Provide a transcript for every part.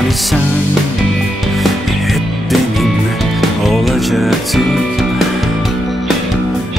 Hani sen hep benim olacaktın.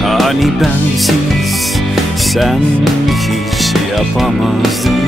Hani bensiz sen hiç yapamazdın.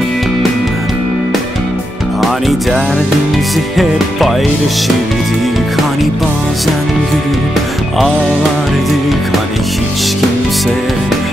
Hani derdimizi hep paylaşırdık Hani bazen gülüp ağlardık Hani hiç kimseye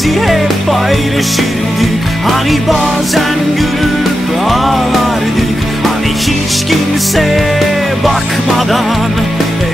derdimizi hep paylaşırdık. Hani bazen gülüp ağlardık. Hani hiç kimseye bakmadan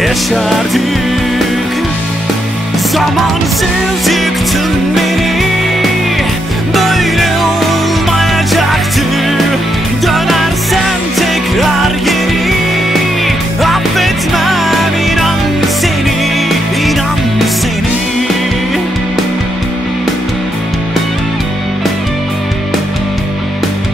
yaşardık. Zamansız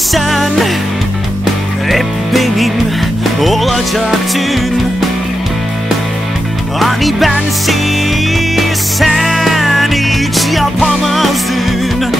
sen. Hep benim olacaktın Hani bensiz sen hiç yapamazdın.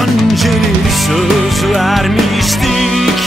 Önceleri söz vermiştik.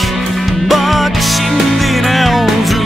Bak şimdi ne oldu?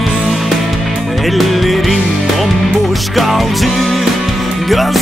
Ellerim bomboş kaldı. Gözlerim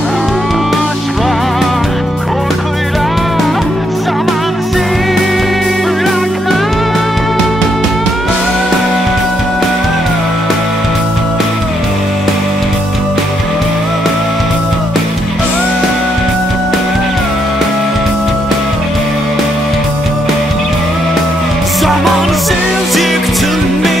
sails you to me.